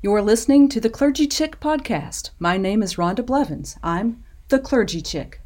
You're listening to the Clergy Chick podcast. My name is Rhonda Blevins. I'm the Clergy Chick.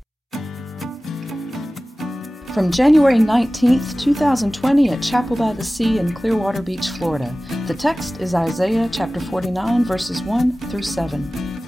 From January 19th, 2020, at Chapel by the Sea in Clearwater Beach, Florida. The text is Isaiah chapter 49, verses 1 through 7.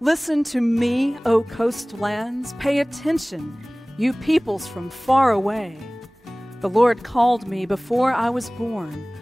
Listen to me, O coastlands. Pay attention, you peoples from far away. The Lord called me before I was born.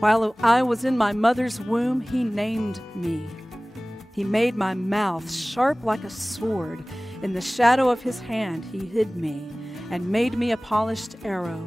While I was in my mother's womb, He named me. He made my mouth sharp like a sword. In the shadow of His hand, He hid me and made me a polished arrow.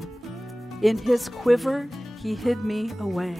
In His quiver, He hid me away.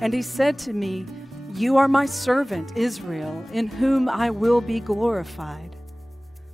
And He said to me, You are my servant, Israel, in whom I will be glorified.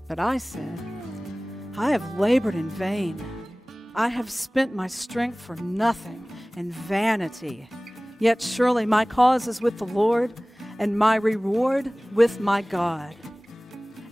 But I said, I have labored in vain. I have spent my strength for nothing and vanity. Yet surely my cause is with the Lord, and my reward with my God.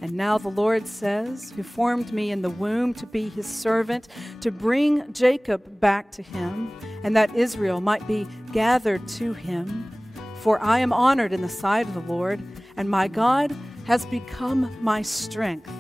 And now the Lord says, who formed me in the womb to be his servant, to bring Jacob back to him, and that Israel might be gathered to him. For I am honored in the sight of the Lord, and my God has become my strength.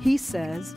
He says,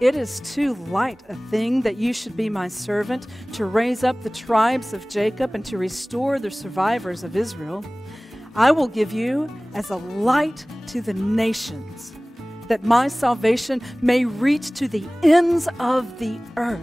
it is too light a thing that you should be my servant to raise up the tribes of Jacob and to restore the survivors of Israel. I will give you as a light to the nations, that my salvation may reach to the ends of the earth.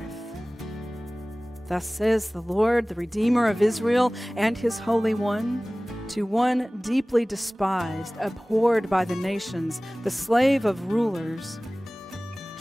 Thus says the Lord, the Redeemer of Israel and his Holy One, to one deeply despised, abhorred by the nations, the slave of rulers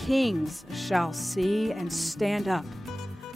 Kings shall see and stand up,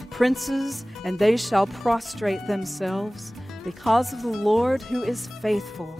princes, and they shall prostrate themselves because of the Lord who is faithful,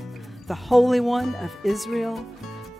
the Holy One of Israel,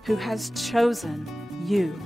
who has chosen you.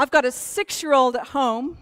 I've got a six year old at home.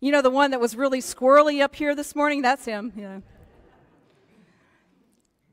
You know, the one that was really squirrely up here this morning? That's him, know.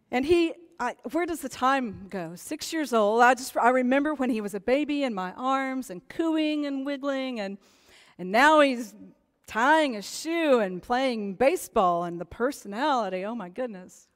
And he, I, where does the time go? Six years old. I just, I remember when he was a baby in my arms and cooing and wiggling, and, and now he's tying a shoe and playing baseball, and the personality, oh my goodness.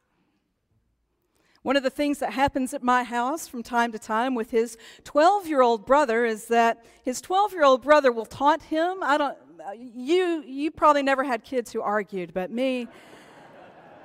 One of the things that happens at my house from time to time with his 12 year old brother is that his 12 year old brother will taunt him. I don't, you, you probably never had kids who argued, but me.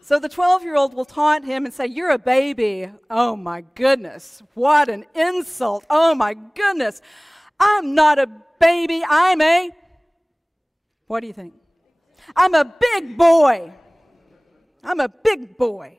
so the 12 year old will taunt him and say, You're a baby. Oh my goodness. What an insult. Oh my goodness. I'm not a baby. I'm a. What do you think? I'm a big boy. I'm a big boy.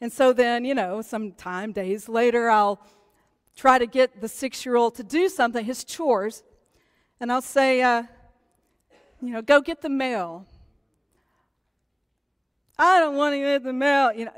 And so then, you know, some time, days later, I'll try to get the six year old to do something, his chores, and I'll say, uh, you know, go get the mail. I don't want to get the mail. You know,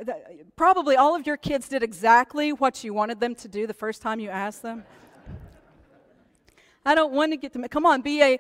probably all of your kids did exactly what you wanted them to do the first time you asked them. I don't want to get the mail. Come on, be a,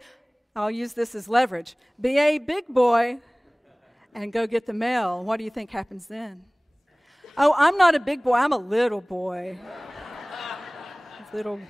I'll use this as leverage. Be a big boy and go get the mail. What do you think happens then? Oh, I'm not a big boy, I'm a little boy. little,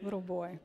little boy.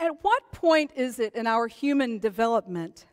At what point is it in our human development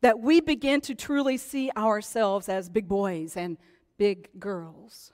that we begin to truly see ourselves as big boys and big girls?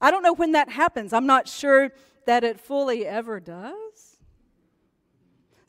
I don't know when that happens. I'm not sure that it fully ever does.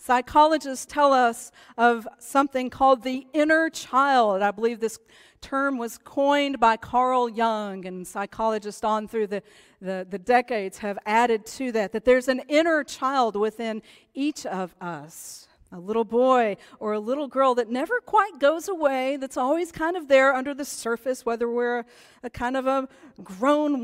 Psychologists tell us of something called the inner child. I believe this term was coined by Carl Jung, and psychologists on through the, the, the, decades have added to that, that there's an inner child within each of us. A little boy or a little girl that never quite goes away, that's always kind of there under the surface, whether we're a, a kind of a grown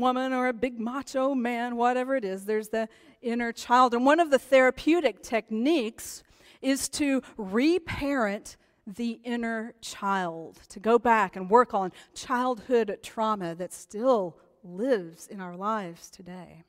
woman or a big macho man, whatever it is, there's the inner child. And one of the therapeutic techniques is to reparent the inner child, to go back and work on childhood trauma that still lives in our lives today.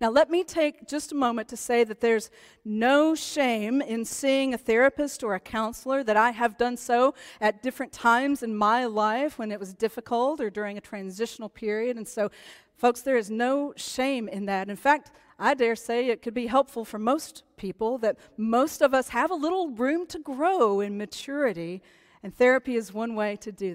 Now, let me take just a moment to say that there's no shame in seeing a therapist or a counselor, that I have done so at different times in my life when it was difficult or during a transitional period. And so, folks, there is no shame in that. In fact, I dare say it could be helpful for most people that most of us have a little room to grow in maturity, and therapy is one way to do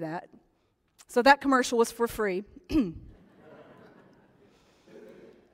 that. So, that commercial was for free.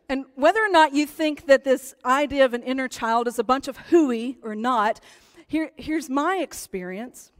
And whether or not you think that this idea of an inner child is a bunch of hooey or not, here, here's my experience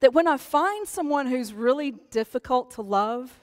that when I find someone who's really difficult to love,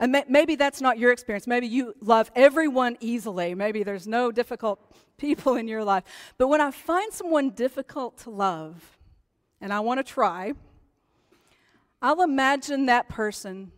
and may, maybe that's not your experience. Maybe you love everyone easily. Maybe there's no difficult people in your life. But when I find someone difficult to love, and I want to try, I'll imagine that person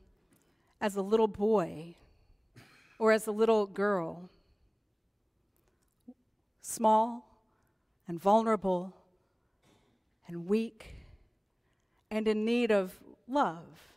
as a little boy or as a little girl, small and vulnerable and weak and in need of love.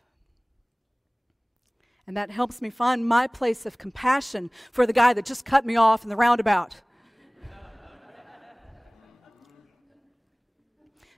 And that helps me find my place of compassion for the guy that just cut me off in the roundabout.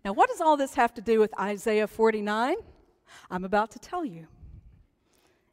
now, what does all this have to do with Isaiah 49? I'm about to tell you.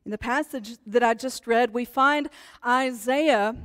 In the passage that I just read, we find Isaiah,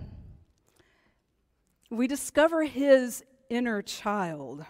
we discover his inner child.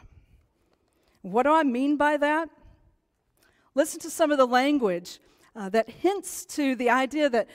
What do I mean by that? Listen to some of the language uh, that hints to the idea that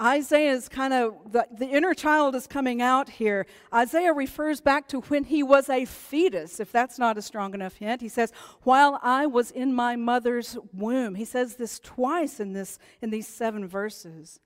Isaiah is kind of, the, the inner child is coming out here. Isaiah refers back to when he was a fetus, if that's not a strong enough hint. He says, while I was in my mother's womb. He says this twice in, this, in these seven verses,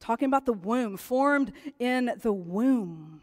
talking about the womb, formed in the womb.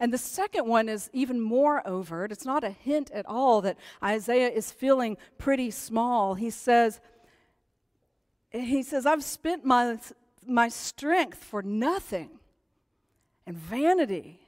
And the second one is even more overt. It's not a hint at all that Isaiah is feeling pretty small. He says, he says, I've spent my my strength for nothing and vanity.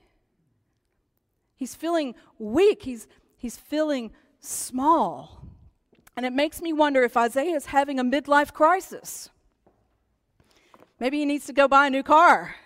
He's feeling weak, he's, he's feeling small. And it makes me wonder if Isaiah is having a midlife crisis. Maybe he needs to go buy a new car,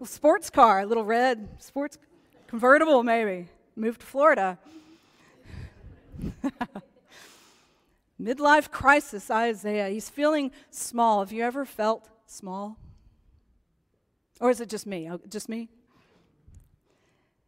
a sports car, a little red sports convertible, maybe. Move to Florida. Midlife crisis, Isaiah. He's feeling small. Have you ever felt small? Or is it just me? Oh, just me?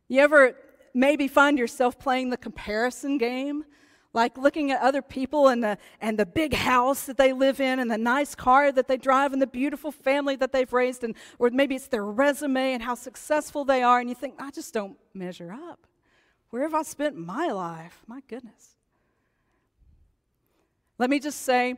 You ever maybe find yourself playing the comparison game? Like looking at other people and the, and the big house that they live in, and the nice car that they drive, and the beautiful family that they've raised, and, or maybe it's their resume and how successful they are, and you think, I just don't measure up. Where have I spent my life? My goodness. Let me just say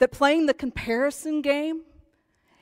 that playing the comparison game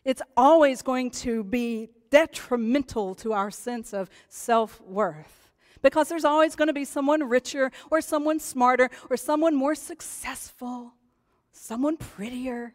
it's always going to be detrimental to our sense of self worth. Because there's always going to be someone richer, or someone smarter, or someone more successful, someone prettier.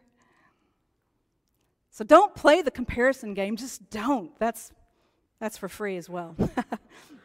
So don't play the comparison game, just don't. That's, that's for free as well.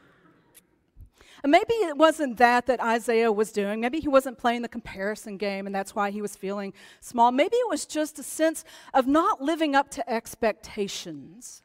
And maybe it wasn't that that Isaiah was doing. Maybe he wasn't playing the comparison game and that's why he was feeling small. Maybe it was just a sense of not living up to expectations.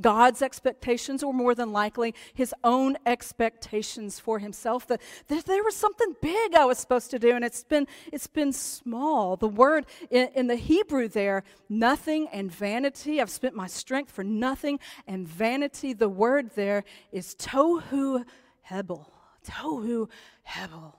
God's expectations, or more than likely his own expectations for himself. That, there was something big I was supposed to do, and it's been, it's been small. The word in, in the Hebrew there, nothing and vanity. I've spent my strength for nothing and vanity. The word there is tohu Hebel. Tohu Hebel.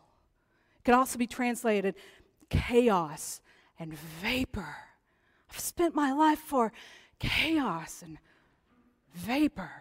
It could also be translated chaos and vapor. I've spent my life for chaos and vapor.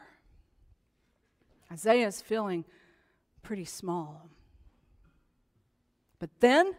Isaiah is feeling pretty small. But then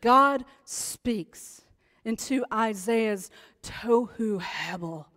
God speaks into Isaiah's tohu hebel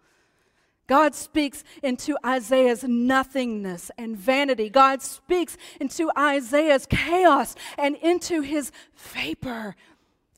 God speaks into Isaiah's nothingness and vanity. God speaks into Isaiah's chaos and into his vapor.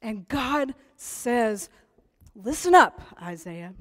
And God says, Listen up, Isaiah.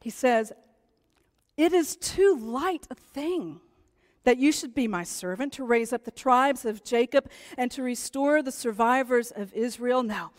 He says, It is too light a thing that you should be my servant to raise up the tribes of Jacob and to restore the survivors of Israel. Now,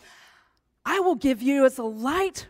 I will give you as a light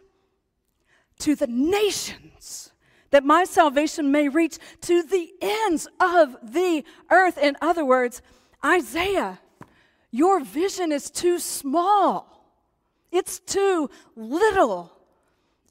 to the nations, that my salvation may reach to the ends of the earth. In other words, Isaiah, your vision is too small, it's too little.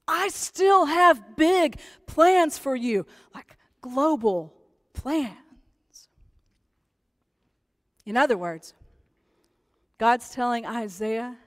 I still have big plans for you, like global plans. In other words, God's telling Isaiah,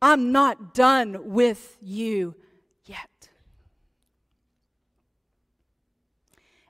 I'm not done with you yet.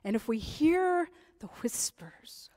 And if we hear the whispers,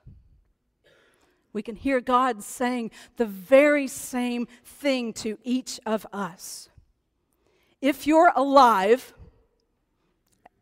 we can hear God saying the very same thing to each of us. If you're alive,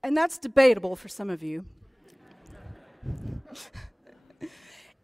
and that's debatable for some of you.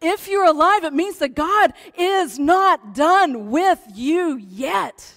If you're alive, it means that God is not done with you yet.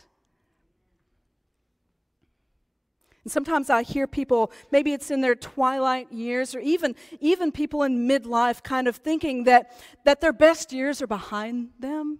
And sometimes I hear people, maybe it's in their twilight years, or even, even people in midlife, kind of thinking that, that their best years are behind them.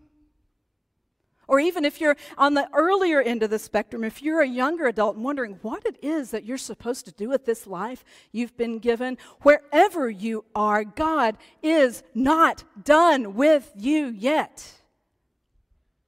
Or even if you're on the earlier end of the spectrum, if you're a younger adult and wondering what it is that you're supposed to do with this life you've been given, wherever you are, God is not done with you yet.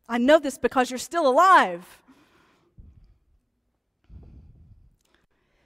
I know this because you're still alive.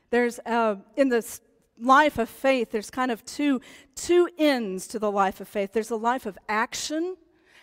There's, uh, in this life of faith, there's kind of two, two ends to the life of faith. There's a life of action,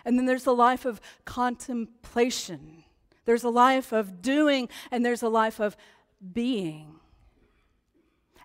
and then there's a life of contemplation. There's a life of doing, and there's a life of being.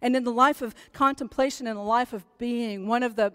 And in the life of contemplation and the life of being, one of the,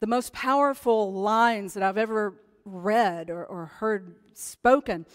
the most powerful lines that I've ever read or, or heard spoken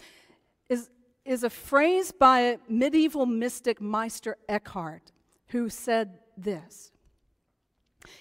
is, is a phrase by medieval mystic Meister Eckhart, who said this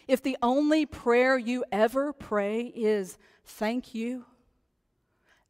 If the only prayer you ever pray is, thank you,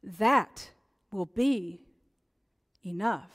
that will be enough.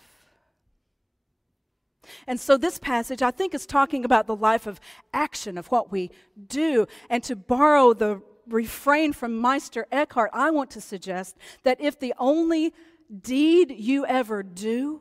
And so, this passage, I think, is talking about the life of action, of what we do. And to borrow the refrain from Meister Eckhart, I want to suggest that if the only deed you ever do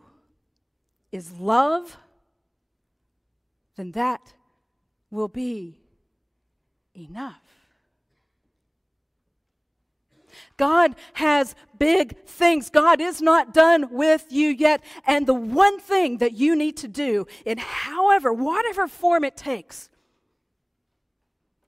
is love, then that will be enough. God has big things. God is not done with you yet. And the one thing that you need to do, in however, whatever form it takes,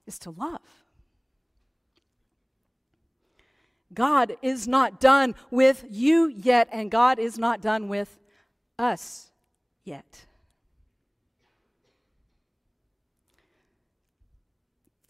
is to love. God is not done with you yet, and God is not done with us yet.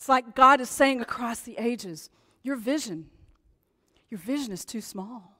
It's like God is saying across the ages, your vision your vision is too small.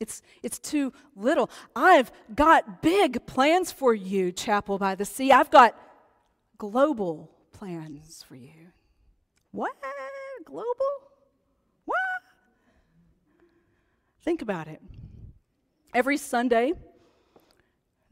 It's, it's too little. I've got big plans for you, Chapel by the Sea. I've got global plans for you. What? Global? What? Think about it. Every Sunday,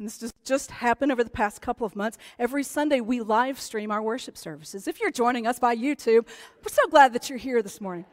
and this just, just happened over the past couple of months. Every Sunday, we live stream our worship services. If you're joining us by YouTube, we're so glad that you're here this morning.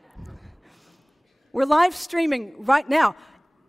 We're live streaming right now.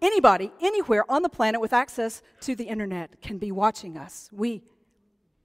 Anybody, anywhere on the planet with access to the internet can be watching us. We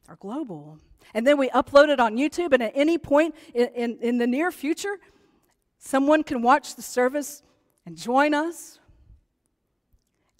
are global. And then we upload it on YouTube, and at any point in, in, in the near future, someone can watch the service and join us.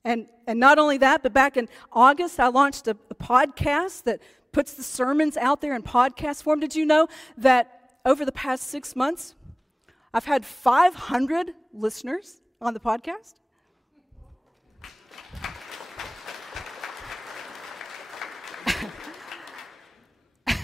And, and not only that, but back in August, I launched a, a podcast that puts the sermons out there in podcast form. Did you know that over the past six months, I've had 500 listeners on the podcast.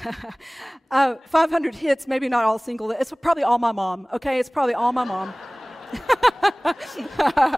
uh, 500 hits, maybe not all single. It's probably all my mom, okay? It's probably all my mom.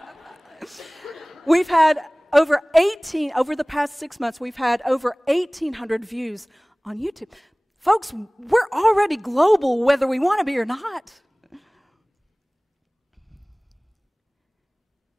had over 18, over the past six months, we've had over 1,800 views on YouTube. Folks, we're already global whether we want to be or not.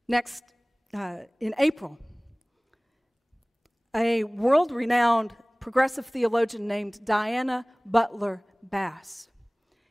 Next, uh, in April, a world renowned progressive theologian named Diana Butler Bass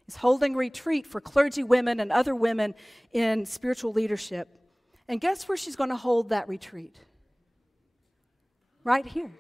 is holding retreat for clergy women and other women in spiritual leadership. And guess where she's going to hold that retreat? Right here.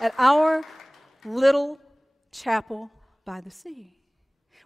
At our little chapel by the sea.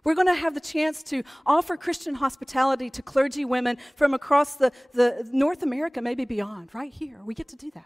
We're going to have the chance to offer Christian hospitality to clergy women from across the, the North America, maybe beyond, right here. We get to do that.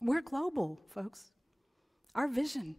We're global, folks. Our vision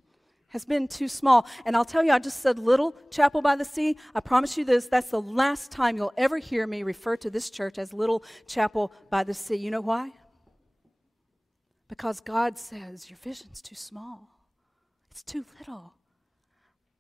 has been too small. And I'll tell you, I just said little chapel by the sea. I promise you this that's the last time you'll ever hear me refer to this church as little chapel by the sea. You know why? Because God says your vision's too small. It's too little.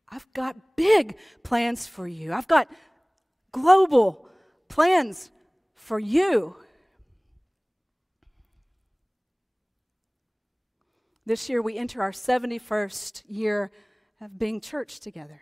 I've got big plans for you. I've got global plans for you. This year, we enter our 71st year of being church together.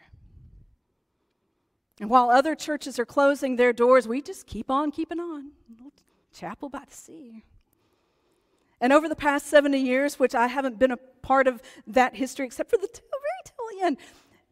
And while other churches are closing their doors, we just keep on keeping on. Chapel by the sea. And over the past 70 years, which I haven't been a part of that history except for the very tail end,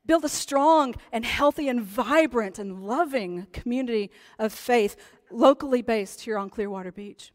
build a strong and healthy and vibrant and loving community of faith locally based here on Clearwater Beach.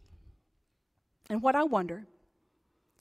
And what I wonder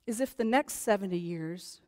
is if the next 70 years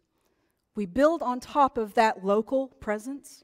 we build on top of that local presence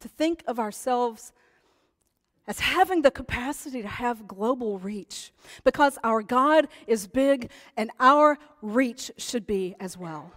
to think of ourselves as having the capacity to have global reach because our God is big and our reach should be as well.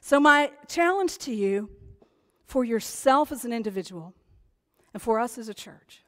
So, my challenge to you for yourself as an individual and for us as a church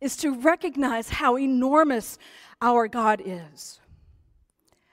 is to recognize how enormous our God is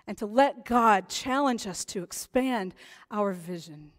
and to let God challenge us to expand our vision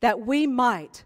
that we might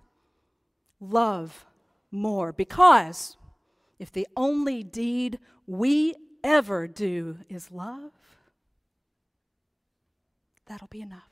love more. Because if the only deed we ever do is love, that'll be enough.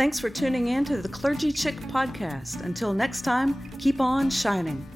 Thanks for tuning in to the Clergy Chick podcast. Until next time, keep on shining.